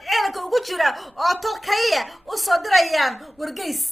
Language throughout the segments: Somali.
ciidanka ugu jira oo tolkaya u soo dirayaan wargeys.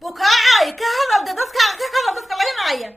Bukaacay ka hadal de dadka ka hadal dadka laynaya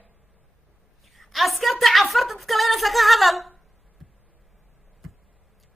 askarta cafarta dadka laynaysa ka hadal.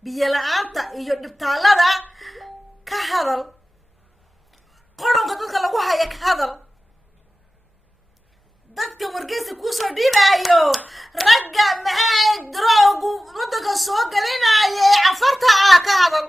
Biyo la'aanta iyo dhibtaalada ka hadal. Qoronka dadka lagu haya ka hadal dadka wargeysa kuusoo dhiibaayo ragga maxaa daroogu wadanka soo gelinaayo ee cafarta ah ka hadal.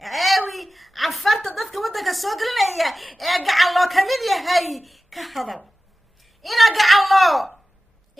Aawi cafarta dadka waddanka soo gelinaya ee gacalloo ka mid yahay? Ka hadal. Ina gacallo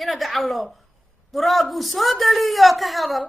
ina gacallo daroogu soo geliyo ka hadal.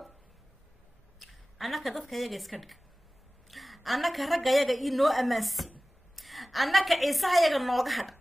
Annaka dadka yaga iska dhig. Annaka ragga yaga ii noo ammaansi. Annaka ciisaha yaga nooga hadh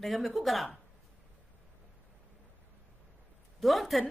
dhagamay ku galaan doontan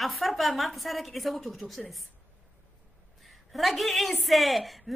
cafar baa maanta saa raggi ciise ugu joog joogsanaysa raggi ciise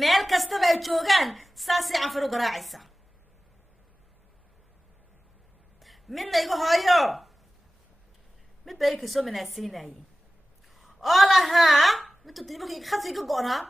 meel kastaba ay joogaan saasay cafar u garaacaysa midna iga hooyo. Mid baa ika soo manaasiinayay oo lahaa midtu markii khadkii ka go-naa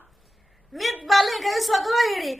mid baa linka isoo galo yidhi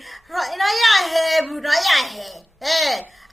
inayaahe bu yidhi ayaahe e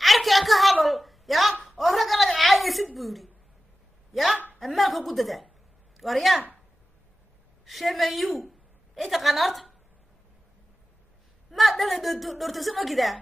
carkaa ka hadal ya? Oo raggan ad caayaysid buu yidhi. Ya? Ammaanka ugu dadaa warya shemanyu ay horta maa dhala dhoortaysan ogidaa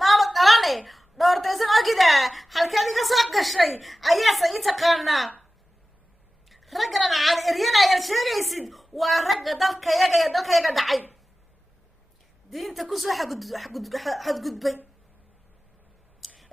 maama dhalane dhoortaysan ogidaa halkeed iga soo gashay? Ayaase ii taqaanaa raggan aan eryanayad sheegaysid waa ragga dalkayaga ee dalkayaga dhacay. Diinta ku soo xagud agud xadgudbay.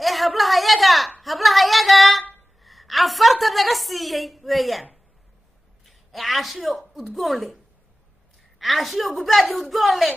Ee hablaha yaga hablaha yaga cafarta naga siiyey weeyaan. Ee caashiyo udgoon leh caashiyo gubaadiyo udgoon leh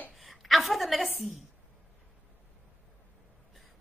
cafarta naga siiyey.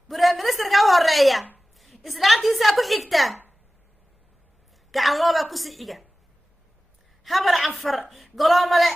Prime ministerka u horreeya islaantiisaa ku xigta gacanloobaa ku sii xiga habar cafar goloomale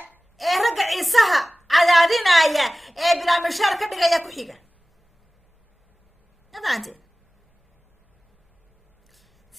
ee ragga ciisaha cadaadinaya ee bilaamishaar ka dhigaya ku xiga. Madaante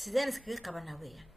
sideen iskaga qabanaa weeyaan.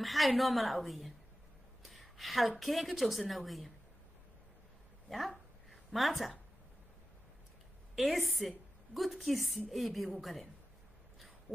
Maxay noo malaa weeyaan halkeen ka joogsanaa weeyaan. Ya? Maanta ciise gudkiisii ayay biigu galeen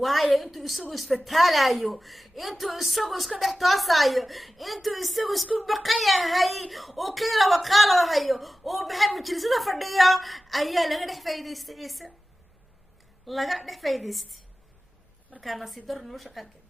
waayo intuu isagu isfataalayo intuu isagu isku dhex toosaayo intuu isagu isku baqan yahay uu qiila waqaalahayo uu baxay majlisada fadhiyo ayaa laga dhex faa'idaystay ciise laga dhex faa'idaystay markaa nasiib daro nolosha qaarkeed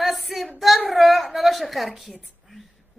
nasiib daro nolosha qaarkeed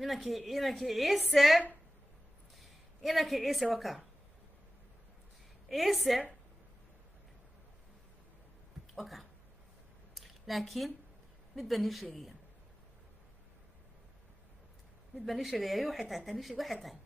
inankii inankii ciise inankii ciise waka. Ciise waka laakiin mid baa nii sheegaya? Mid baa nii sheegaya? Y waxay tahay tani sheeg waxay tahay.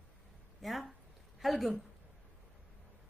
Ya? Halganku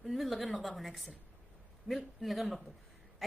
in mid laga noqdaa wanaagsan. Mid in laga noqdo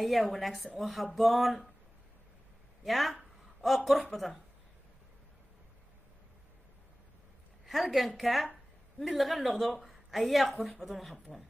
ayaa wanaagsan oo habboon. Ya? Oo qurux badan. Halganka mid laga noqdo ayaa qurux badan oo habboon.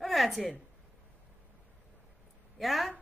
Ma fahanteen ya?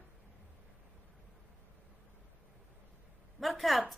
Markaad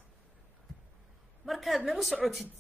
markaad meel u socotid.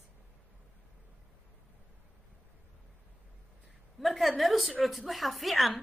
Markaad meel u socotid waxaa fiican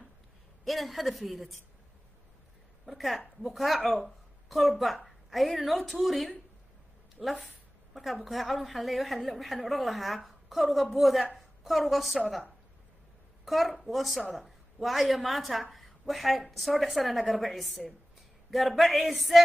inaad hadaf yeelatid. Marka bukaaco kolba ayayna noo tuurin laf markaa bukaaco waxaan leeya waxaan waxaan odhan lahaa kor uga booda kor uga socda kor uga socda. Waayo maanta waxaan soo dhexsanaynaa garba ciise garba ciise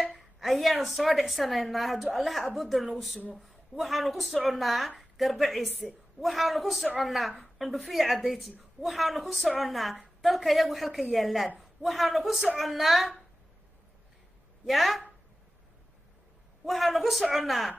ayaan soo dhexsanaynaa hadduu allaha aboodal nagu sumo waxaanu ku soconnaa garba ciise waxaanu ku soconnaa cundhufiya cadayti waxaanu ku soconnaa dalka yagu halka yaallaan. Waxaanu ku soconnaa ya? Waxaanu ku soconnaa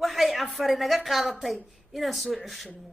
waxay canfari naga qaadatay inaan soo ceshano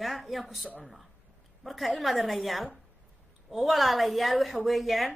ya ayaan ku soconnaa. Marka ilmaadi rayaal oo walaalayaal waxa weeyaan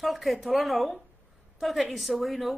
tolkay tolanow tolkay ciise weynow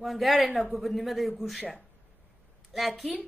waan gaadhaynaa gobodnimada iyo guusha. Laakiin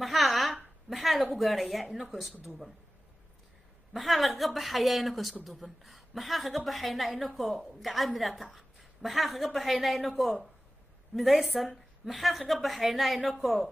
maxaa ah maxaa lagu gaadhayaa inakoo isku duuban? Maxaa lagaga baxayaa inakoo isku duuban? Maxaa kaga baxaynaa inakoo gacan midata ah? Maxaa kaga baxaynaa inakoo midaysan? Maxaa kaga baxaynaa inakoo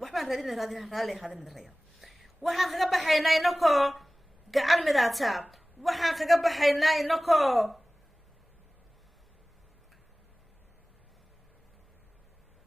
waxbaan raadina raadina raalli ahaadin raya waxaan kaga baxaynaa inakoo gacan midata waxaan kaga baxaynaa inakoo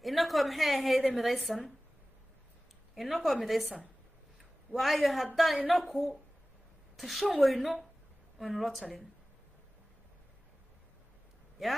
inakoo maxay ahayde midaysan? Inakoo midaysan. Waayo haddaan inaku tashan weyno waynu loo talin. Ya?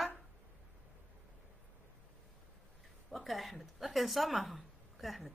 Waka axmed. Darkaysa soo maaha? Waka axmed.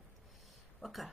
Waka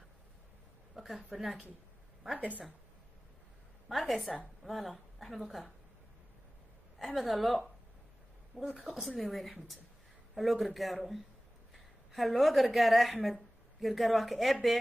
waka fanaankii ma arkaysaa ma arkaysaa wala axmed waka axmed ha loo ka qoslina weyn axmed ha loo gargaaro. Ha loo gargaaro axmed gargaar waa ka ebe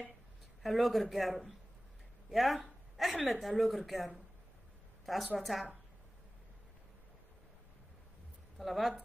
ha loo gargaaro. Ya axmed ha loo gargaaro. Taas waa taa. Talabaad.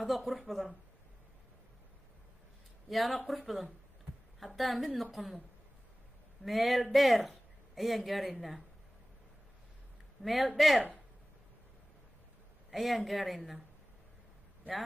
Adoo qurux badan. Yaanoo qurux badan haddaan mid noqono meel dheer ayaan gaadhaynaa. Meel dheer ayaan gaadhaynaa. Ya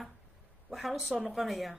waxaan u soo noqonayaa.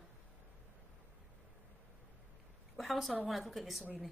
Waxaan u soo noqonaya dalka isweyne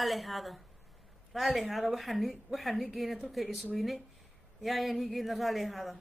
raalli ahaada raalli ahaada waxaan waxaan nii geyna dalka isweyne yaa ayaan nii geyna raalli ahaada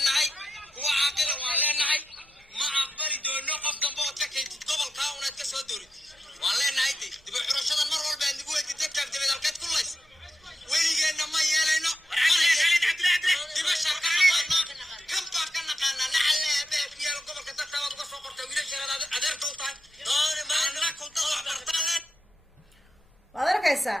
waad arkaysaa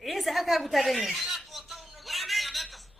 ciise halkaa ku taagan yahay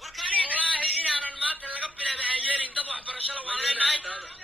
wallaahi inaanan maanta laga bilaaba aan yeelin dad waxbarashada waan leenahay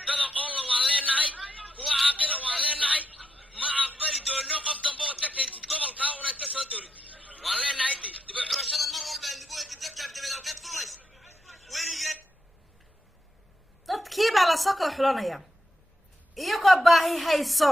dad aqoonla waan leenahay kuwa caaqila waan leenahay ma aqbali doono qof dambe ood ka kaytid gobolkaa unaad ka soo dorid waan leenahay de diba xurashada mar walba aan nagu weydi dadkaad dabeed halkeed ku lays weligeed dadkii baa la soo kala xulanaya iyagoo baahi hayso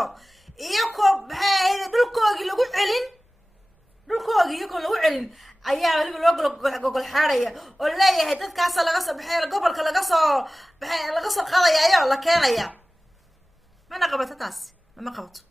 iyagoo maxay ahayd dhulkoogii lagu celin dhulkoogii iyagoo lagu celin ayaa weliba loo gol gogol xaadaya oo leeyahay dadkaasa laga soo maxay gobolka laga soo maxay laga soo qaadaya ayao la keenaya mana qabato taas nama qabato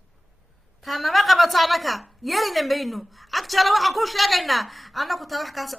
taa nama qabato annaka yeelina mayno agjeela waxaan ku sheegaynaa annaku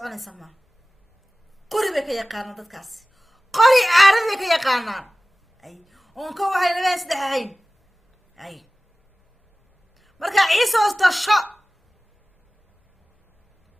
taa wax kaa soconaysa ma qori bay ka yaqaanaan dadkaasi qori caarad bay ka yaqaanaan. Ay oon ka waxay labeen saddex ahayn? Ay. Marka ciise hoos tasho.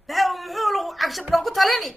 Maxay muxuu lagu cagshar noogu talini?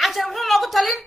Cagshar muxuu noogu talin?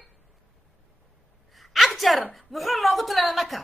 Cagjar muxuu noogu talin annaka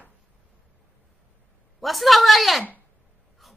waa sidaa weeyaan.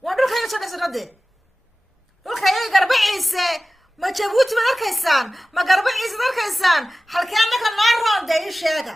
Waa dhulka iga soo dhaysan hadde dhulka iyaga garba ciise ma jabuuti baad arkaysaan ma garba ciise ad arkaysaan halkee annaka noo roon dee ii sheega.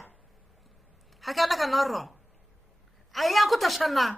Halkee annaka noo roon. Ayaan ku tashanaa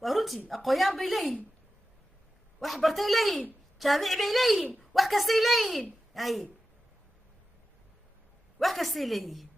waa runtii aqoon-yaan bay leeyihiin wax bartay leeyihiin jaamici bay leeyihiin wax kastay leeyihiin. Ay. Wax kastay leeyihiin.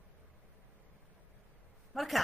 Marka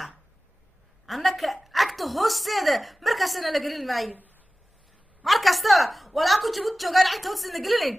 annaka cagta hoosteeda mar kastana la gelin maayo mar kastaba walaa ku jabuuti joogaan cagta hoosteeda la gelinayn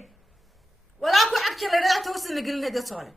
walaa ku cagja la cagta hoosteeda la gelinay dee soole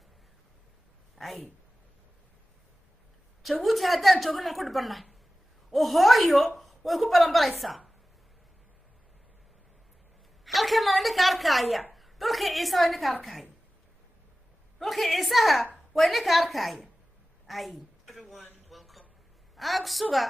ay. Jabuuti haddaan joogin aan ku dhibannahay. Oo hooyo way ku balanbalaysaa halkana waa ninka arkaaya dhulkii ciise waa ninka arkaaya dhulkii ciisaha waa ninka arkaaya ay. Suga.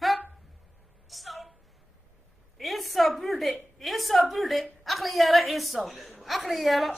Ha ciiso buldhe ciiso buldhe aqli yeelo ciiso aqli yeelo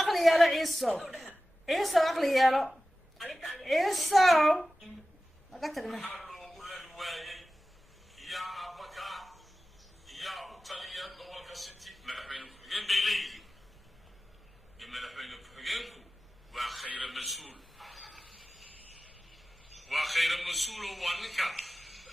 aqli yeelo ciiso ciiso aqli yeelo ciisow naga tagna. Waa khayra mas'uul waa ninka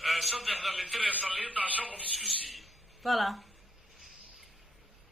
eh, saddexda litir ee saliiddaa shan qof isku siiyey fala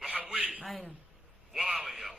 waxa weeye ayno walaalayaal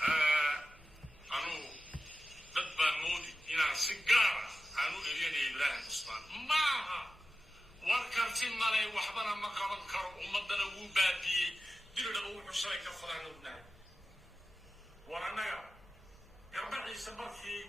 Eh, anuu dad baa moodi inaan si gaara aan u eryanaya ibraahim cusmaan maaha war karti malay waxbana ma qaban karo ummadana wuu baabiyey diridhaba wuxuu shalay ka fadaan ognahay war annaga garbaciisa markii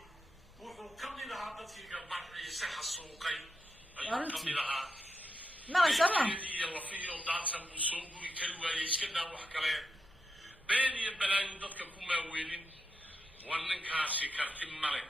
wuxuu ka mid ahaa dadkii garbaciise xasuuqay ayuu ka mid ahaa maqay sooma Beerkeedii iyo lafihii oo daadsan buu soo guri kari waayey iska daa wax kale been iyo balaayu dadka ku maaweelin waa ninkaasi karti male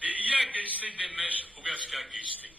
dee iyaa geystay dee meesha ogaaskaa geystay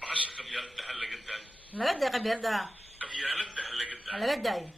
bahasha qabyaalada ha laga daayo laga day qabiiladaha qabyaalada ha laga ha daayo laga daayo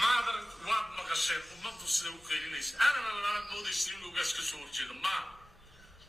maadan waad maqasheen ummaddu sida u qeylinaysa aanana lala moodaysa in ogaas ka soo horjeedo maa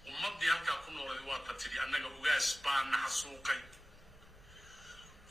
ummaddii halkaa ku noolay waa ta tidhi annaga ogaas baa na xasuuqay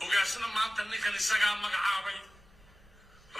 ogaasna maanta ninkan isagaa magacaabay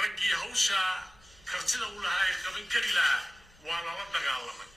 raggii hawshaa kartida u lahaa ee qaban kari lahaa waa lala dagaalamay.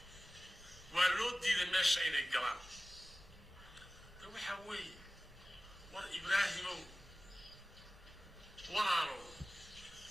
Waa loo diiday meesha inay galaan. De waxaa weeye war ibraahimow walaalow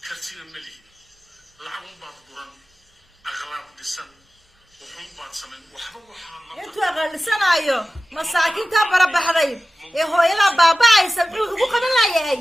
kartina ma lihi lacagun baad guran aqlaab dhisan intuu aqaalisanaayo masaakiintaa barabaxday. Ee hooyadaa baaba'aysa muxuu ugu qaban layahay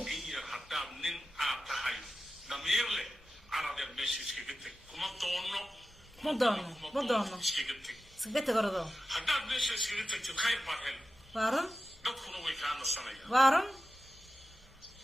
ma doono ma doono iskaga teg iskaga tegordo haddaad meesha iskaga tagtid khayr baa hel waa run dadkuna way kaa nasanayaan waa run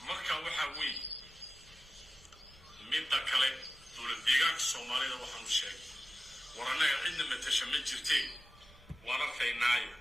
marka waxaa weeye midda kale dowlad deegaanka soomaalida waxaanu sheegay war annaga cidna matasha ma jirteen waan arkaynaayo.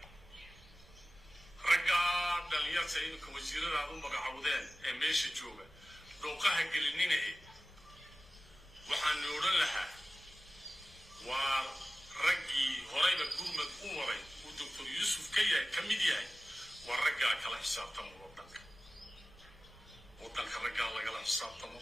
Raggaa dhalinyarta iminka wasiirada aad u magacowdeen ee meesha jooga dhooqaha gelinina e waxaanu odhan lahaa waa raggii horeyba gurmad u waday uu doctor yuusuf ka yahay ka mid yahay waa raggaa kala xisaabtama wadanka wadanka raggaa lagala xisaabtamo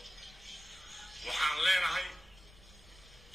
waxaan leenahay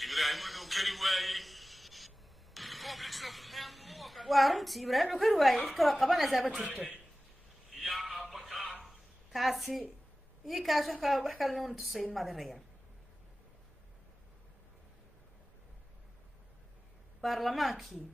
ibraahim wuxuu kari waayey waa runtii ibraahim wuxuu kari waayey cid kaloo qabanaysaa ma jirto. Kaasi ii kaas wax kale wax kale nuuna tusay in maadin rayaan baarlamaankii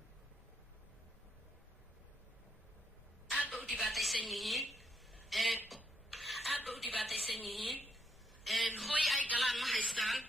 aad ba u dhibaataysan yihiin? Aad ba u dhibaataysan yihiin hooy ay galaan ma haystaan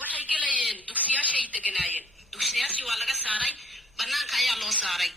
waxay gelayeen dugsiyaashay deganaayeen dugsiyaashii waa laga saaray banaanka ayaa loo saaray.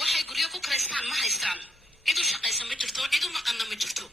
Waxay guryo ku karaystaan ma haystaan. Cid u shaqaysa ma jirto cid u maqanna ma jirto.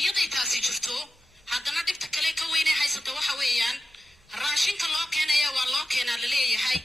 Iyaday taasi jirto. Haddana dhibta kale ka weynay haysato waxa weeyaan raashinka loo keenaya waa loo keenaa la leeyahay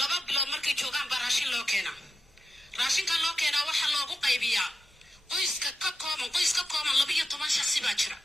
laba bilood markay joogaan baa raashin loo keenaa. Raashinka loo keenaa waxaa loogu qaybiyaa. Qoyska ka kooban qoys ka kooban laba iyo toban shaksi baa jira.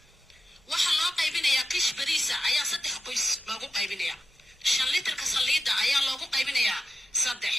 Waxaa loo qaybinayaa kish bariisa ayaa saddex qoys loogu qaybinayaa shan litirka saliidda ayaa loogu qaybinayaa saddex.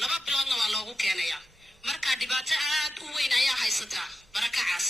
Laba biloodna waa loogu keenayaa. Marka dhibaato aad u weyn ayaa haysataa barakacaas.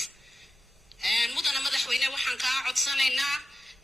Mudana madaxweyne waxaan kaa codsanaynaa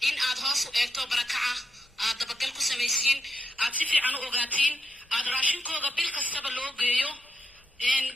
in aad hoos u eegto barakaca. Aad dabagal ku samaysiin. Aad si fiican u ogaatiin. Aad raashinkooda bil kastaba loo geeyo.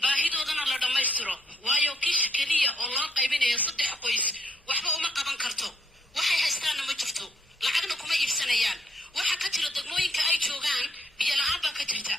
Baahidoodana la dhammaystiro. Waayo kish keliya oo loo qaybinayo saddex qoys waxba uma qaban karto. Waxay haystaanna ma jirto. Lacagna kuma iibsanayaan waxa ka jira degmooyinka ay joogaan biyo la'aan baa ka jirta.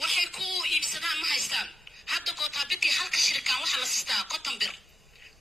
Waxay ku iibsadaan ma haystaan? Hadda gootaabikii halka shirikaan waxaa la sistaa koton bir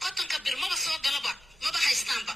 kotonka bir maba soo galaba maba haystaanba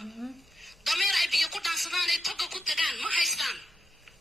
dameer ay biyo ku dhaansadaan ay toga ku tagaan ma haystaan?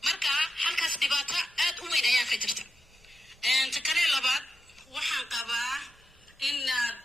Marka halkaas dhibaato aad u weyn ayaa ka jirta. Ta kale labaad waxaan qabaa inaad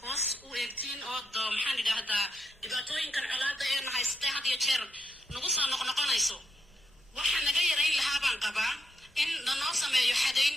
hoos u eegtiin ood maxaan idhaahdaa dhibaatooyinkan colaada ee na haystay had iyo jeer nagu soo noqnoqonayso waxaa naga yarayn lahaa baan qabaa in lanoo sameeyo xadayn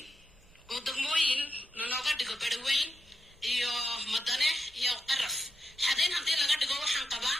oo degmooyin lanooga dhigo badhaweyn iyo madane iyo qaraf xadayn haddii laga dhigo waxaan qabaa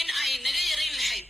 in ay naga yarayn lahayd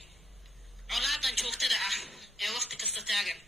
colaadan joogtada ah ee waqti kasta taagan.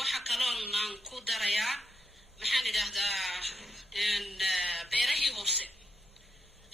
Waxaa kaloon aan ku darayaa maxaan idhaahdaa beerahii hoose.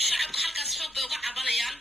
Shacabka halkaas xoog bay uga cabanayaan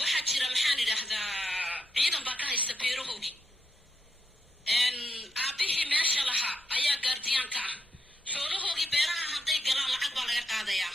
waxaa jira maxaan idhaahdaa ciidan baa ka haysta beerahoodii een, aabbihii meesha lahaa ayaa gaardiyaanka ah. Xoolahoodii beeraha hadday galaan lacag baa laga qaadayaa.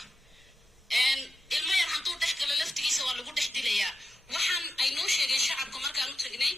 Ilmo yar hadduu dhex galo laftigiisa waa lagu dhex dilayaa. Waxaan ay noo sheegeen shacabka markaan u tagnay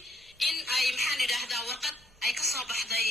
in ay maxaan idhaahdaa warqad ay ka soo baxday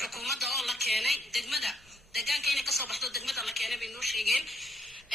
xukuumadda oo la keenay degmada. Deegaanka inay ka soo baxdo degmada la keenay bay noo sheegeen.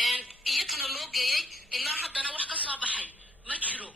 Een, iyakana loo geeyey ilaa haddana wax ka soo baxay ma jiro.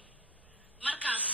Markaas.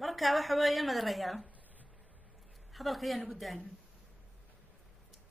Marka waxa weeye madarayaal hadalka ayaan ugu daalin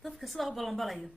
dadka sidaa u ballanbalayo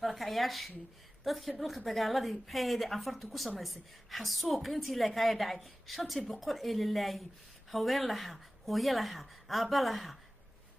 barakacayaashii dadkii dhulka dagaaladii maxay ahayd canfartu ku samaysay xasuuq intii laakaaya dhacay. Shantii boqol ee la laayay haween lahaa hooyo lahaa aabba lahaa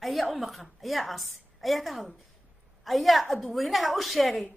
ayaa u maqan ayaa aasi ayaa ka hadlay ayaa adweynaha u sheegay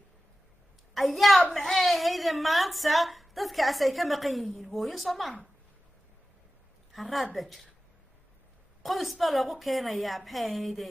ayaa maxay ahayde maanta dadkaas ay ka maqan yihiin hooyo soo maaha haraad baa jira. Qoys baa loogu keenayaa maxay ahayde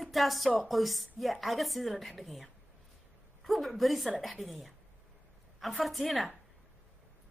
intaasoo qoys iyo caagad sidii la dhex dhigaya rubuc beriisa la dhex dhigaya canfartiina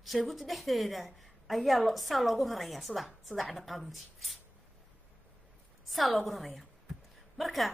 jabuuti dhexdeeda ayaa lo saa loogu rarayaa sidaa sidaa cadhaqaaminti saa loogu rarayaa marka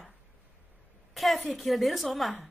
kaafiya kila dheeri soo maaha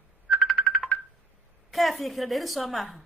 kaafiya kila dheeri soo maaha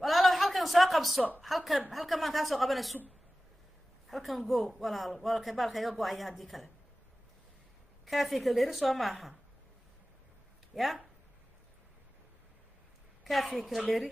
walaalo halkan soo qabso. Halkan halkan maan kaa soo qabana sug halkan go walaalo. Walaalkay baalka iga go'aya haddii kale. Kaafiya kila dheeri soo maaha. Ya? Kaafiya kila dheeri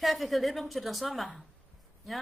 kaafiya kala dheeri baan ku jirtaa soo maaha. Ya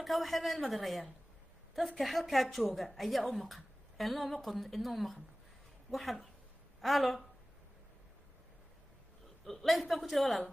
marka waxay meel madarayaal dadka halkaa jooga ayaa u maqan. Cidna uma qodno cidna u maqan. Waxaan alo. Life baan ku jira walaalo.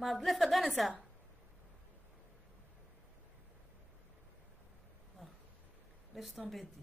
Maad lifeka doonaysaa lifston bedi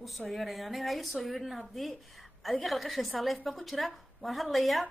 u soo yeedhaya aniga ha iisoo yeedhin haddii ad iga qalqashaysaa life baan ku jiraa. Waan hadlayaa.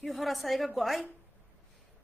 Kii horaasaa iga go'ay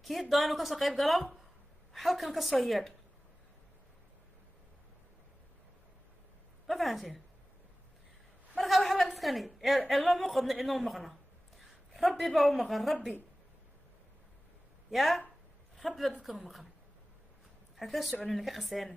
kii doona inu ka soo qayb galo halkan ka soo yeedh. Ma fahanteen marka waxa dadkani cello ma qodno cidno u maqno. Rabbi baa u maqan rabbi. Yaa? Rabbi baa dadkan u maqan. Ha ka soconin ka qaseena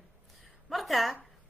marka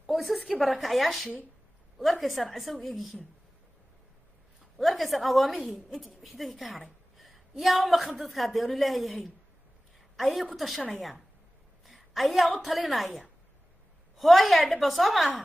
qoysaskii barakacayaashii wad arkaysaan isaga eegyihiin wad arkaysaan agoomihii inti xidadkii ka hadhay yaa u maqan dadkaa dee on ilaaha yahayn ayay ku tashanayaan ayaa u talinaya. Hooyaa dhiba soo maaha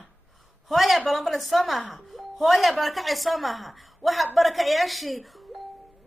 hooyaa balanbale soo maaha hooyaa barakacay soo maaha waxa barakacayaashii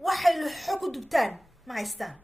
waxay luxo ku dubtaan ma haystaan.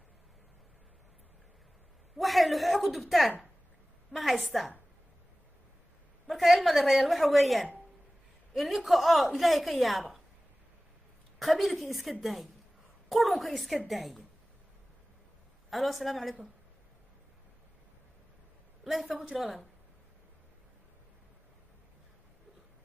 Waxay luxo ku dubtaan ma haystaan. Marka ilmada rayaal waxa weeyaan ininka oo ilaahay ka yaaba qabiilka iska daaya qurunka iska daaya alo asalaamu calaykum life baan ku jira walaal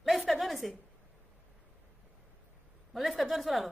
lifekaa doonaysay ma lifekaa doonaysa walaalo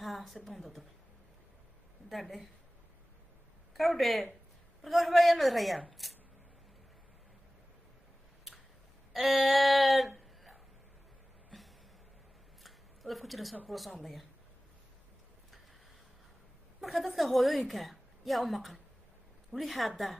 ha sedon dodob dadhe kawdhe marka waxa weeyaan mad rayaan laf ku jira kula soo hadlaya marka dadka hooyooyinka yaa u maqan. Weli haddaa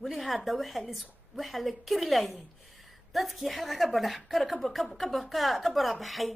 weli haddaa waxaa waxaa la keri laayahay dadkii xalqa ka badhax ka barabaxay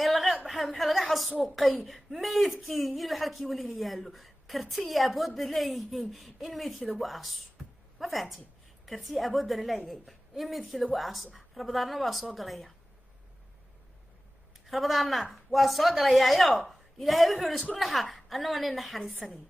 ee laga maxaa laga xasuuqay meydkii inuu xalkii weli ha yaallo. Karti iyo abood bay leeyihiin in meydkii lagu aaso. Ma fahantiin? Karti iyo abood bana leeyahay in meydkii lagu aaso. Rabadaanna waa soo galaya. Rabadaanna waa soo galayaayo ilaahay wuxuu yihi isku naxa anna waa nin naxariisanay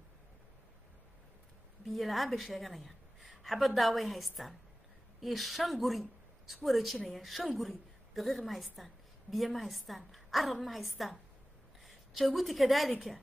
biyo la'aan bay sheeganayaan. Xabaddaa way haystaan. Iyo shan guri isku wareejinayaan. Shan guri daqiiq ma haystaan biyo ma haystaan arab ma haystaan. Jabuuti kadalika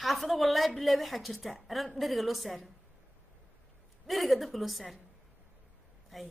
xaafado wallaahi bilahi waxaa jirta. Anan dheriga loo saarin. Dheriga dabka loo saarin. Hay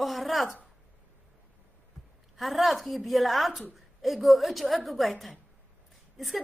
oo haraadku haraadku iyo biyo la'aantu ay gogogo ay tahay iska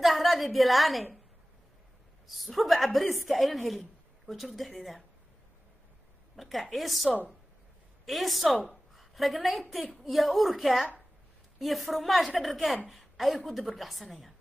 biyo la'aane rubaca bariiska aynan helin. Oo jabta dhexdeeda. Marka ciisow ciisow ragna intay yaa-uurka iyo furmaasha ka dhargaan ayay ku dibardhacsanayaan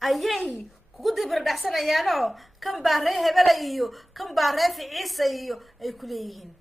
ayay kugu dibardhacsanayaanoo kan baa ree hebela iyo kan baa ree ficiisa iyo ay ku leeyihiin.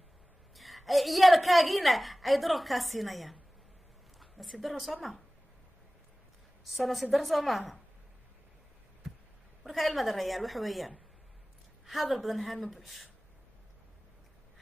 Ay ciyaalkaagiina ay dararkaa siinayaan nasiib daro soo maaha so nasiib daro soo maaha markaa ilmada rayaal waxa weeyaan hadal badan haan ma buuxsho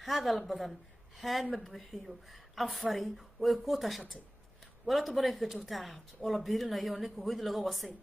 hadal badan haan ma buuxiyo. Canfari way ku tashatay. Walatu maraykanka joogta ahaato oo la biirinayo ninka hoydi laga wasay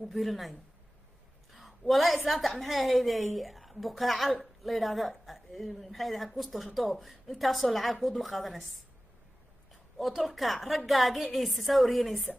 uu biirinayo walaa islaanta maxay ahayday bukaaca la yidhaahda maxay ahayd kus tashato oo intaasoo lacag kuu dul qaadanaysa oo tolka raggaagii ciise saa oryanaysa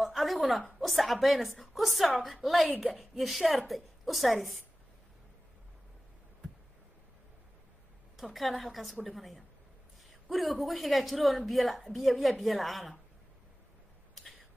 oo adiguna u sacabeynaysa ku soco layga iyo sheerta u saaraysid tolkaana halkaas ku dhimanaya. Guriga kugu xigaa jiroon biyo biyo yaa biyo la'aana.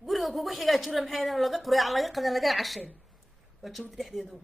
Guriga kugu xigaa jiro maxay laga quraac laga qadan laga cashayn waa jabuuti dhexdeedu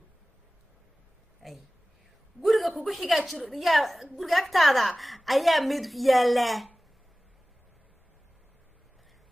guriga kugu xigaa jiro yaa guriga agtaada ayaa mid yaallaa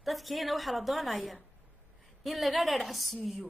dadkiina waxaa la doonaya in laga dhaadhacsiiyo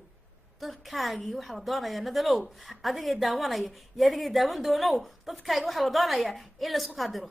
dadkaagii waxaa la doonaya nadalow adigay daawanaya iyo adigay daawan doonow dadkaagii waxaa la doonaya in la isku kaadiro.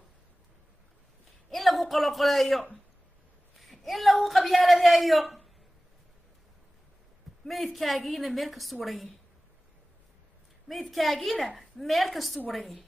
In lagu qoloqoleeyo. In lagu qabyaaladeeyo maydkaagiina meel kastuu waran yahay maydkaagiina meel kastuu waran yahay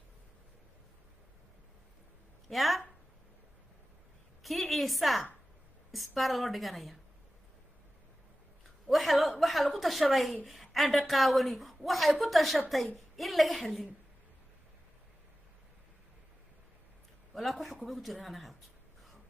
yaa kii ciisaa isbaara loo dhiganaya. Waxaa lo waxaa lagu tashaday candhaqaawani waxay ku tashatay in laga hadlin walaa ku xukumay ku jira han ahaato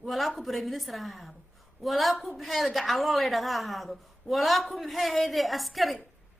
walaa ku prime minister ha ahaado. Walaa ku maxay ahayde gacaloo la ydhahda ha ahaado. Walaa ku maxay ahayde askari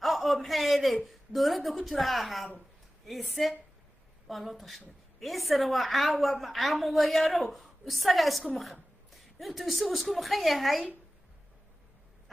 oo maxay ahayde dowladda ku jira ha ahaado. Ciise waa loo tashaday. Ciisena waa caa waa caamo weeyaano isagaa isku maqan. Intuu isagu isku maqan yahay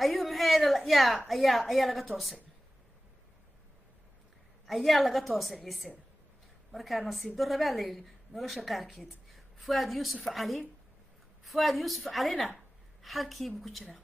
ayuu maxay ahayde yaa ayaa ayaa laga toosay. Ayaa laga toosay ciise. Markaa nasiib darra baa la yidhi nolosha qaarkeed. Fuaad yuusuf cali fuaad yuusuf calina xalkiibuu ku jiraa.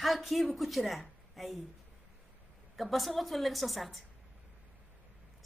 Xalkiibuu ku jiraa ay gabase wadfan laga soo saartay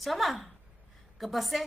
soo maaha gabase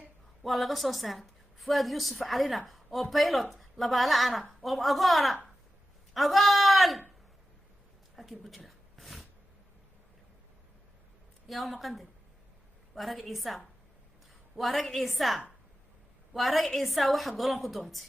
waa laga soo saartay fuaad yuusuf calina oo pilot labaala-ana oo agoona agoon halkiibu ku jiraa yaa u maqande waa rag ciisaa waa rag ciisaa waa rag ciisaa waxa golon ku doontay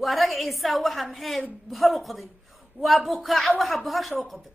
waa rag ciisaa waxa maxay bohol u qoday. Waa bukaaco waxa bohosha u qoday.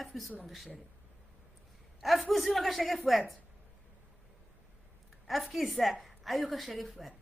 Afkiisuunan ka sheegay afkiisuunan ka sheegay fuaad afkiisa ayuu ka sheegay fuaad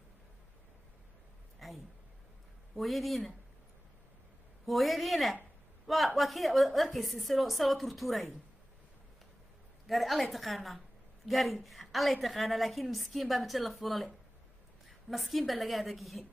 ay hooyadiina hooyadiina waa waa kii arkaysa si loo si loo turtuurayay gari allay taqaanaa gari allay taqaanaa laakiin miskiin baa mije la fulale maskiin baa laga adag yahay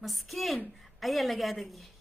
maskiin ayaa laga adag yahay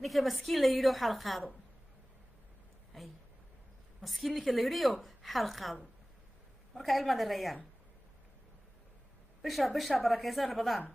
ninka maskiin la yidhi xaal qaado ay maskiin ninka la yidhiyo xaal qaado. Marka ilmaad erayaan bisha bisha barakeysan rabadaan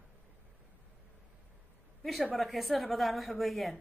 bisha barakeysan rabadaan waxa weeyaan.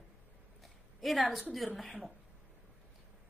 Inaan isku diir naxno.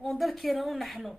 Oon dalkeena u naxno.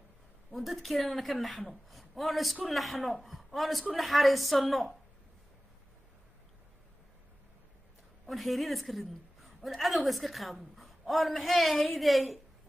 Oon dadkeenana ka naxno. Oon isku naxno. Oon isku naxariisano. Oon heeryada iska ridno. Oon cadowga iska qaadno. Oon maxay ahayde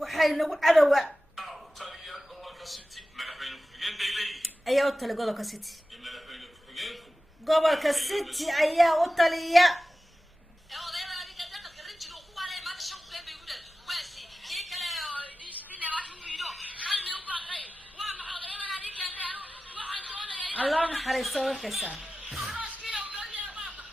waxay nagu cadowa ayaa u taliya gobolka city. Gobolka city ayaa u taliya. Ee odayada adiga dhaqanka rinjiga ku waalay maanta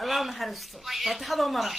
اللهم حرسته فتح هذا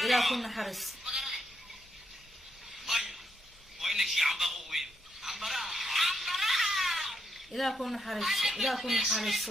إلى كنا حرس إلى كنا حرس إلى كنا حرس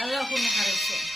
الله كنا حرس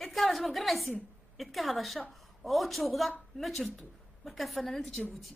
cid ka hadasha ma garanaysiin? Cid ka hadasha oo u juuqda ma jirto. Markaa fanaaniinta jabuuti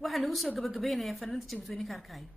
waxaa nagu soo gabagabeynaya fanaaniinta jabuuti way ninka arkaayo.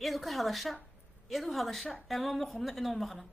Cid ka hadasha cid u hadasha ceelma maqno cidnoo maqno.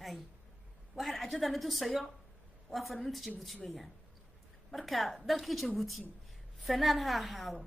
Ay waxaan cajadan itusayo waa fanaaniinta jabuuti weeyaan. Marka dalkii jabuuti fanaan ha ahaado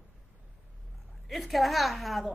cid kale ha ahaado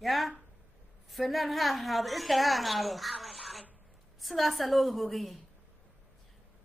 yaa? Fanaan ha ahaado cid kale ha ahaado sidaasaa looda hoogan yahay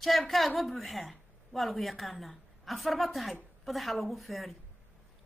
jeebkaaga ma buuxaa waa lagu yaqaanaa. Canfar ma tahay badaxa lagu feedi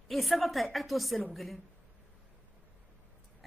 ciise ma tahay cagtoosa lagu gelin.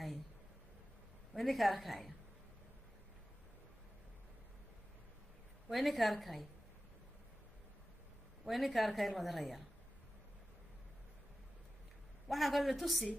Ay way ninka arkaya way ninka arkaya way ninka arkaya ilmadaraya waxaan kaloo na tusi.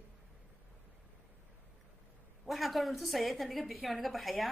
Waxaan kaloo na tusaya intaan iga bixiyo waan iga baxayaa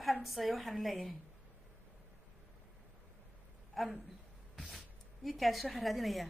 waxaan tusaya waxaan leeyahay. Ikaas waxaan raadinayaa.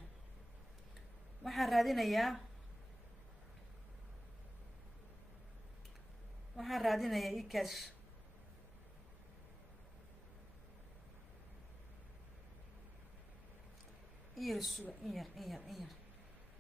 Waxaan raadinayaa. Waxaan raadinayaa ikaas in yar suga in yar in yar in yar.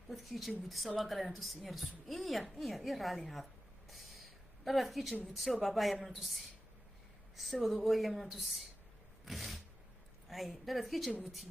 Dadkii jabuuti soo loo galayna tusi in yar suga. In yar in yar iyo raali ahaado dhaladkii jabuuti soo baabahaya mana tusi sawada ooya mana tusi. Ay dhaladkii jabuuti.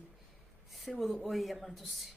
Sawada ooyaya mana tusi.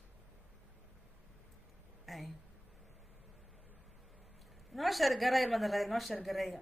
Ay. Noo shargaray madaray noo shargareeya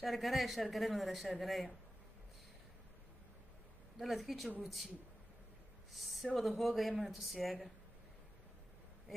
shargareeya shargarey madara shargareeya dhaladkii jabuuti se wada hoogaya mana tusiyaaga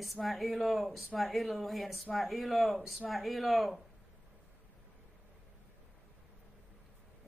ismaaciilo ismaaciilo hayaan ismaaciilo ismaaciilo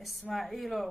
ismaaciilo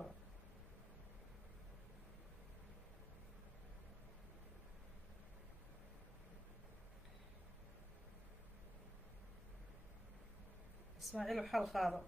ismaaciil waxal qaado ismaaciil waxal qaado qabteen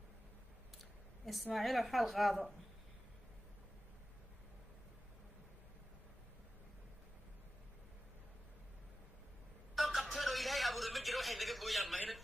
oo ilaahay abuuray ma jira waxay naga gooyaan mahina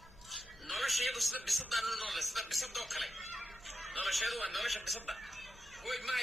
nolosha iyadu sida bisadaan u noole sida bisadoo kale. Nolosheedu waa nolosha bisada. Way ma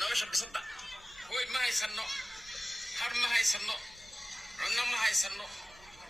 nolosha bisada way ma haysano har ma haysano cunno ma haysano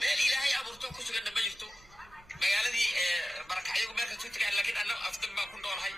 meel ilaahay abuurto ku suganna ma jirto. Magaaladii barakacyagu meel kasuu tagaan laakiin annaga afdan baan ku noolahay.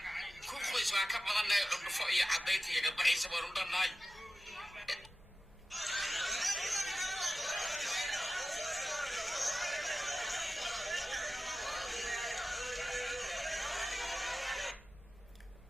Ku qoys baan ka badannahay cundhufo iyo cadaynta iyo garbaciisa baan u dhannahay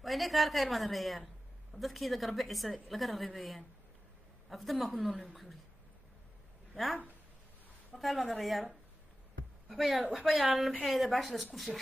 waa inay arkaya ilmadareeyaan oo dadkiida garbiciisa laga raribeeyaan afdan baan ku noolnay ku yiri ya markaa ilmadareeyaal waxba yaa waxba yaan maxay baasha la isku sheeg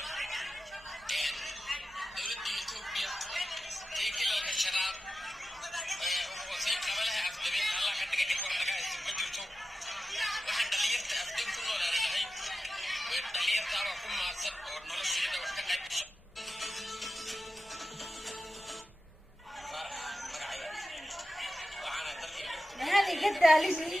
maxaan iga daalini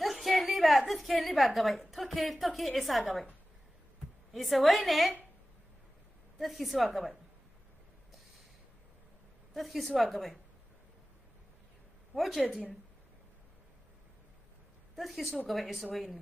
dadkeennii baa dadkeennii baa gabay tolkii tolkii ciisaa gabay ciise weyne dadkiisi waa gabay dadkiisi waa gabay ma ujeediin dadkiisuu gabay ciise weyne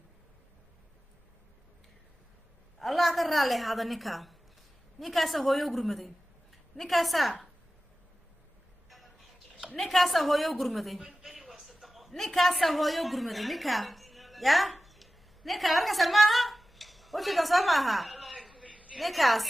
allah ka raalli ahaado ninkaa ninkaasaa hooyo u gurmaday. Ninkaasaa ninkaasaa hooyo u gurmaday. Ninkaasaa hooyo gurmaday. Ninkaa ya? Ninkaa arkaysa maaha ujeeda soo maaha ninkaas.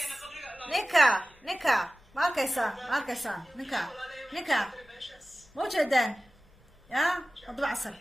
Ninka ninka. Ma arkaysaa ma arkaysaa ninka ninka. Ma ujeedaan ya? Waa daba casar.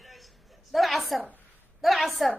Daba casar. Daba casar.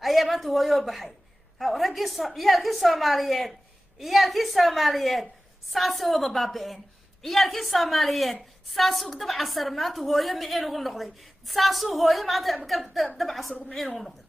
Ayaa maanta hooyo baxay raggii ciyaalkii soomaaliyeed ciyaalkii soomaaliyeed saasay wada baabi'een ciyaalkii soomaaliyeed saasuu daba casar maanta hooyo miciin ugu noqday. Saasuu hooyo maanta ka- daba casar miciin ugu noqday.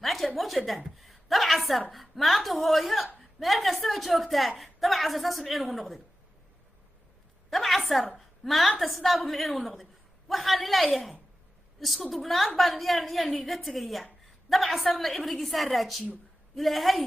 Maje ma ujeedaan daba casar maanta hooyo meel kastaba joogtaa daba casar saasuu miciin ugu noqday. Daba casar maanta sidaabuu miciin ugu noqday. Waxaan leeyahay isku dubnaan baan iyaan iyaan igaga tegaya daba casarna cibrigiisa ha raajiyo. Ilaahay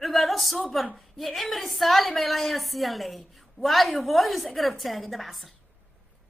cibaado suuban iyo cimri saalima ilaahayaan siiyan leeyahay. Waayo hooyo is garab taagay daba casar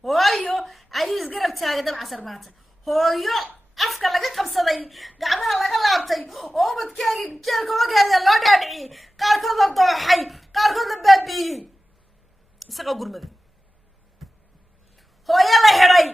hooyo ayuu isgarab taagay daba casar maanta. Hooyo afka laga qabsaday gacmaha laga laabtay oo ubadkeegi jeelka ogeeda loo dhaadhiciyey. Qaarkood la dooxay qaarkood la baabiiyey isagoo gurmada. Hooyo la xidhay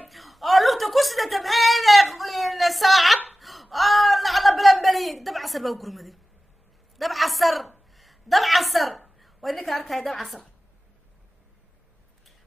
oo lugta ku sidata maxay saacad oo la balanbeliyey dab casar baa u gurmaday. Dab casar. Dab casar. Waa ninka arkaya dab casar.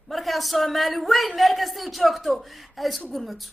Markaa soomaali weyn meel kastay joogto ha isku gurmato.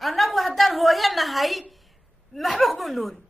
Annagu haddaan hooyo nahay waxba kuma noolin.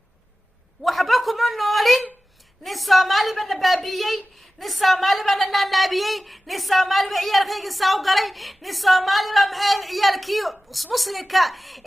Waxba kuma noolin nin soomaali baa na baabiiyey nin soomaali baa na naanaabiyey nin soomaali baa ciyaalkaygii saa u galay? Nin soomaali baa maxay ciyaalkii muslimka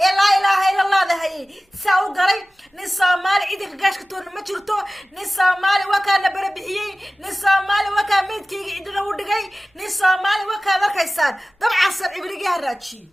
ee laa ilaaha ila allah dahayay saa u galay? Nin soomaali ciidanka gaashka toorna ma jirto? Nin soomaali wakaa na barabixiyey? Nin soomaali wakaa meydkayga cidina u dhigay? Nin soomaali wakaad arkaysaan dab casar cibrigii ha raajiyo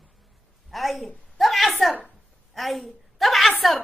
ay dab casar. Ay dab casar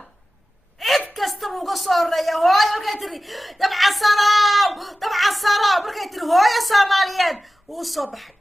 cid kasta buu uga soo horreeya hooyo markay tiri dab casaraw dab casaraw markay tiri hooyo soomaaliyeed. Wuu soo baxay.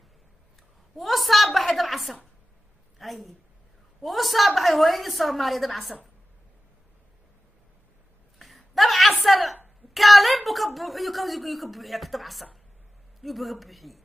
Wuu soo baxay dab casar ay wuu soo baxay hooyadii soomaaliya dab casar dab casar kaalin buu ka buuxiyo kawdiguu ka buuxiya dab casar yuu buu ka buuxiyey.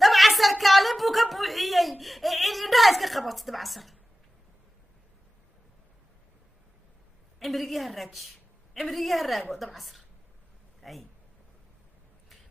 Dab casar kaalin buu ka buuxiyey ee cid indhaha iska qabatay dab casar cimrigii ha raaji cimrigii ha raago dab casar ay.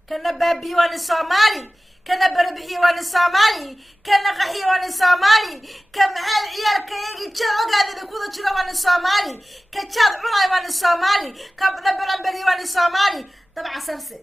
Kana baabiye waa nin soomaali kana barabixiye waa nin soomaali kana qaxiye waa nin soomaali ka maxaad ciyaalka iyagii jeel ogaadina kuda jiro waa nin soomaali ka jaad cunaay waa nin soomaali ka dhabalambeliye waa nin soomaali dab casarse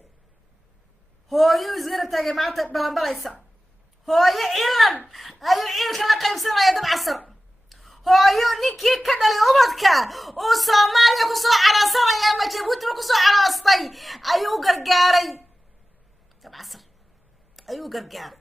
hooyo isgarab taagay maanta balanbalaysa hooyo ciilan ayuu ciilka la qaybsanaya dab casar hooyo ninkii ka dhalay ubadka uu soomaaliya ku soo caraasanaya ama jabuutiba ku soo caraastay ayuu gargaaray. Dab casar ayuu gargaaray.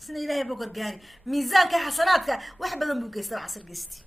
Isna ilaahay buu gargaaray. Miisaanka xasanaadka wax badan buu geystay dab casar geysti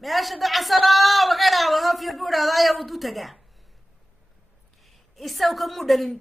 meesha dab casara laga dhaado hofyar buu dhahda ayaa u tagaa. Isagu kamuu dhalin.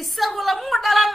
Isagu lamuu dhalan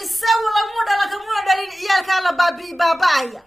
isagu lamuu dhalan kamuna dhalin ciyaalkaa la baabi baaba-aya.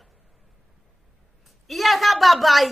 Ciyaalkaa baaba-ay.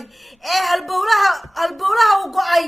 Ee halbowlaha halbowlaha u go'ay.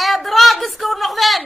Ee draagiska u noqdeen.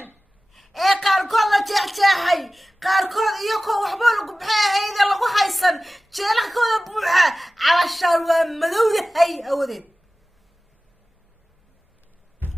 Ee qaarkood la jeexjeexay. Qaarkood iyakoo waxba lagu maxay ahayde lagu haysan? Jeelakooda buuxa. Calashaan waa madow yahay awadeed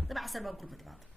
dab casar baa gurmada maanta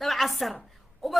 dab casar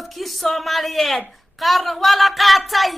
ubadkii soomaaliyeed qaarna waa la qaatay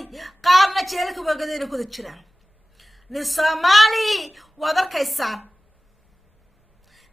qaarna jeelaka waagadayna kuda jiraan nin soomaali waad arkaysaan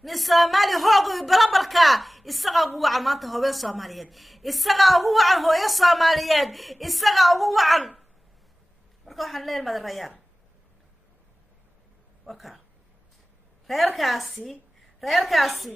nin soomaali hooga balabalka isagaa ugu wacan maanta hooyo soomaaliyeed isagaa ugu wacan hooyo soomaaliyeed isagaa ugu wacan marka waxaan leeyahay madarayaal waka. Reerkaasi reerkaasi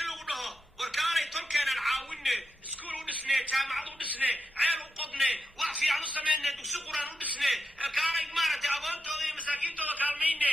in lagu dhaho warkaalay tolkeenan caawinne iskuul u dhisne jaamacad u dhisne ceel u qodne wax fiican u samayne dugsi quraan u dhisne kaalay maaragtay aboontooda iyo masaakiintooda kaalmayne.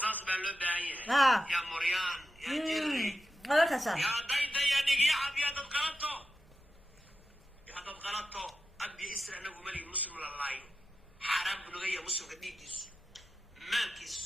Saas baa loo baahan Ah. yahay yaa moryaan yaa jirri reerkaasa yaa dayda yaa dhigyaxab yaa dad qalato yaa dad qalato abdi isra anagu maligi muslim la laayo. Xaaraan buu naga yahay muslimka dhiiggiisu maalkiisu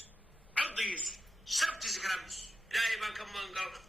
cirdigiisu sharaftiisa karaamkiisu ilaahay baan ka maangalna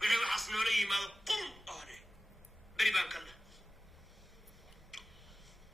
wixii waxaas noola yimaado qum oone beri baan kana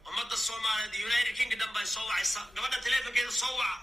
ummadda soomaaliyeed iyo united kingdom baa soo wacaysa. Gabadha teleefonkeeda soo waca.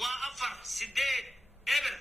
Waa afar sideed eber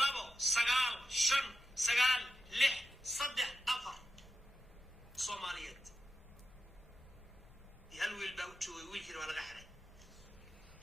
labo sagaal shan sagaal lix saddex afar. Soomaaliyeed. Hal wiil baa u joogay wiilkiina waa laga xiray.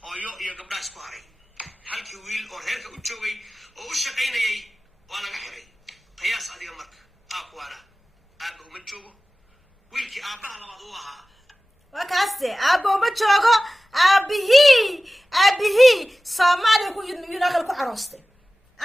Hooyo iyo gabdhaa isku haray halkii wiil oo reerka u joogay oo u shaqaynayay waa laga xiray qiyaas adiga marka aakuwaana aabba uma joogo? Wiilkii aabbaha labaad u ahaa. Waa kaaste aabbo uma joogo? Aabihii aabihii soomaaliya ku yunaqal ku caroostay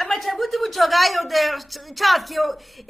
ama jabuuti buu joogaayo dee jaadkii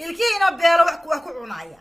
ilkihiina beelo wax wax ku cunaaya.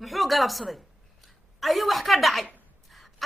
Muxuu galabsaday? Ayuu wax ka dhacay.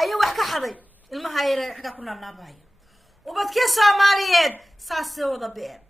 Ayuu wax ka xaday ilmaha yare xaggaa ku naabnaabayo ubadkii soomaaliyeed saasay wada be-een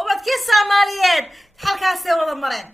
ubadkii soomaaliyeed halkaasay wada mareen.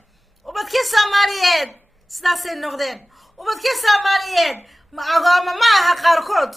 Ubadkii soomaaliyeed sidaasay noqdeen. Ubadkii soomaaliyeed ma agoomo ma aha qaarkood.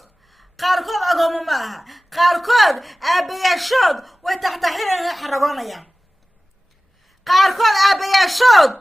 Qaarkood agoomo ma aha. Qaarkood aabayaashood way taxtaxinaya xaragoonayaan qaarkood aabayaashood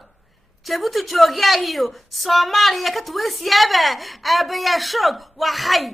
jabuuti joogyahiyo soomaaliya ka tuweysiyaaba aabayaashood waa hay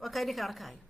waa ka idinka arkaayo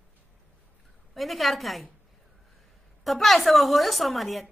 waa idinka arkaayo tabaaysa waa hooyo soomaaliyeed.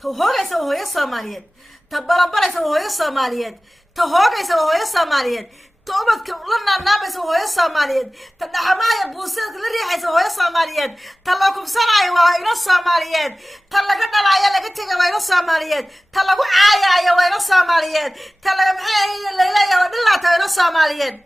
Ta hoogaysa waa hooyo soomaaliyeed. Ta balabalaysa waa hooyo soomaaliyeed. Ta hoogaysa waa hooyo soomaaliyeed. Ta ubadka la naabnaabaysa waa hooyo soomaaliyeed. Ta dhaxamahaya buusadka la riixaysa waa hooyo soomaaliyeed. Ta la kubsanaayo waa ino soomaaliyeed. Ta laga dhalaayo laga tega waa ino soomaaliyeed. Ta lagu caayaayo waa ino soomaaliyeed. Ta laga maxay laleeya waa dhilaata waa ino soomaaliyeed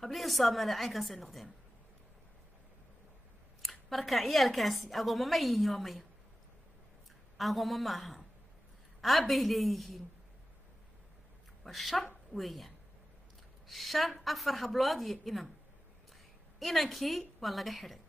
hablihii soomaaliyeed caynkaasay noqdeen. Marka ciyaalkaasi agoomo ma yihiin waa maya agoomo ma aha. Aabbay leeyihiin. Waa shan weeyaan. Shan afar hablood iyo inan. Inankii waa laga xidhay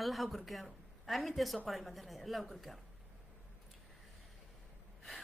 allah u gargaaro. Aamintay soo qoray madaraya allah gargaaro.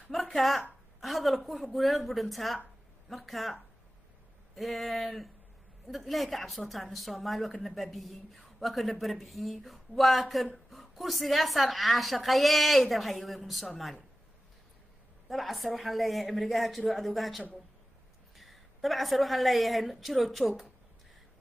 Marka hadalku wuxuu guleelad buu dhintaa marka dad ilaahay ka cabsootaan soomaali waa kana baabiyey waa kana barbixiyey waa kan kursigaasaan caashaqayey dalhaya weyguna soomaali dabcasar waxaan leeyahay cimrigaha jiro cadowgaha jabo dabcasar waxaan leeyahay jiro joog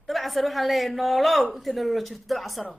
dabcasar waxaan leeyahay noolow intay nolola jirto dabcasarow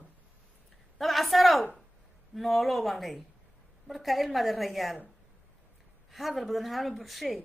dabcasarow noolow baan leeyahay marka ilmaade rayaal hadal badan haama buxshee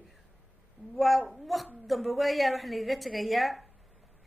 waa waqti dambe weeyaan waxaa nagaga tegayaa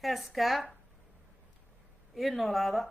heeskaa ii noolaada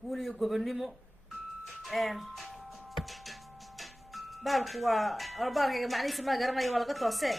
guul iyo gobonnimo bahalku waa albaalkayga macnihiisa ma garanayo waa laga toosee.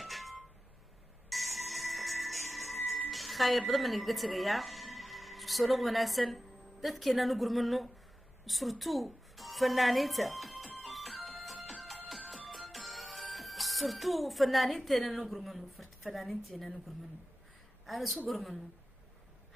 Khayr badan baa nagaga tegayaa isku soo noq wanaagsan dadkeenaan u gurmano surtuu fanaaniinta surtuu fanaaniinteenaan u gurmano fanaaniinteenaan u gurmano aan isku gurmano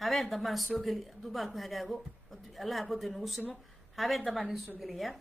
habeen dambaan soo geli hadduu baalku hagaago allaha boda nagu simo habeen dambaan naga soo gelayaa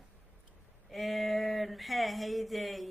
maxay ahaydey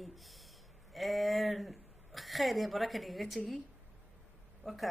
khayr iyo baraka tegi. Waka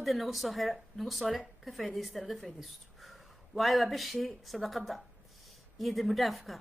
ifada nagu soo he nagu soo le ka faa'idaysta laga faa'idaysto waayo waa bishii sadaqada iyo dembi dhaafka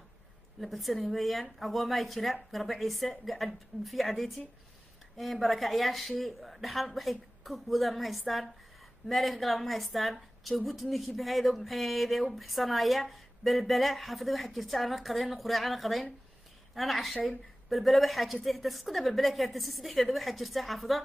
la badsanaya weeyaan. Agoomaa jira garba ciise fi cadeyti barakacyaashii dhaxal waxay ka wadaan ma haystaan meelay ka galaan ma haystaan. Jabuuti ninkii maxayda maxayde u bixsanaya? Belbela xaafada waxaa jirta aana qadayn quraac aana qadayn aana cashayn. Belbela waxaa jirta xitaa iskada belbela keerta si saddexdeeda waxaa jirta xaafado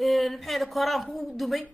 maxay kooraanku u dumay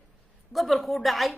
gobolku u dhacay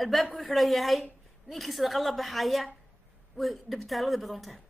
albaabku u xiran yahay ninkii sadaqad la baxaya way dhibtaaladu badan tahay.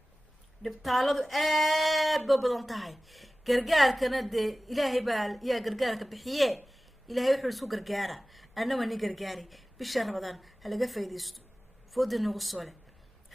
Dhibtaaladu aad ba badan tahay. Gargaarkana dee ilaahay baa yaa gargaarka bixiye ilaahay wuxuu isku gargaara. Anna waa nin gargaari. Bisha ramadaan ha laga faydaysto fooda nagu soo leh.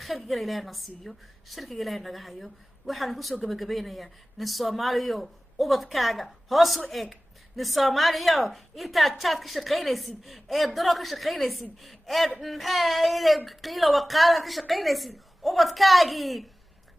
Khayrkigana ilaahay na siiyo. Shirkiga ilaahay naga hayo. Waxaan ku soo gabagabeynayaa nin soomaaliyo ubadkaaga hoos u eeg nin soomaaliyo intaad jaad ka shaqaynaysid eed daro ka shaqaynaysid eed maxaa qiila waqaalaad ka shaqaynaysid ubadkaagii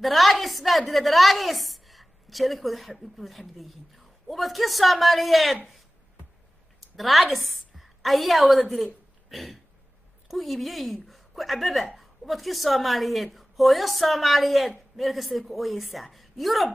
daraagis baa dila daraagis jeedankooda ku wada xamidan yihiin ubadkii soomaaliyeed daraagis ayaa wada dilay ku iibiyey ku cababa ubadkii soomaaliyeed hooyo soomaaliyeed meel kastay ku ooyeysaa yurub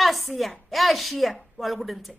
aasiya aashiya waa lagu dhintay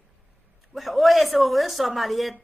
waxa ooyeysa waa hooyo soomaaliyeed.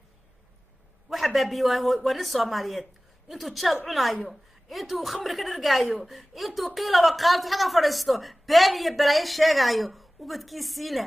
Waxa baabiye waa nin soomaaliyeed. Intuu jaad cunaayo intuu khamri ka dhargaayo intuu qiila waqaaltu xaga fadhiisto been iyo balaayo sheegaayo ubadkiisiina.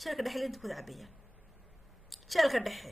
Jeelka dhexe linta kuwada cabeeyaan jeelka dhexe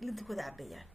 linta kuwada cabeeyaan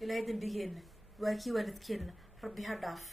ilaahay dembigeenna waa kii waalidkeenna rabbi ha dhaaf.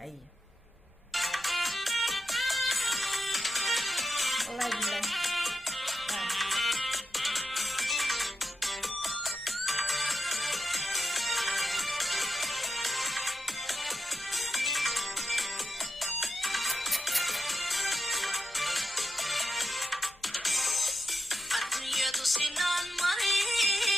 Ay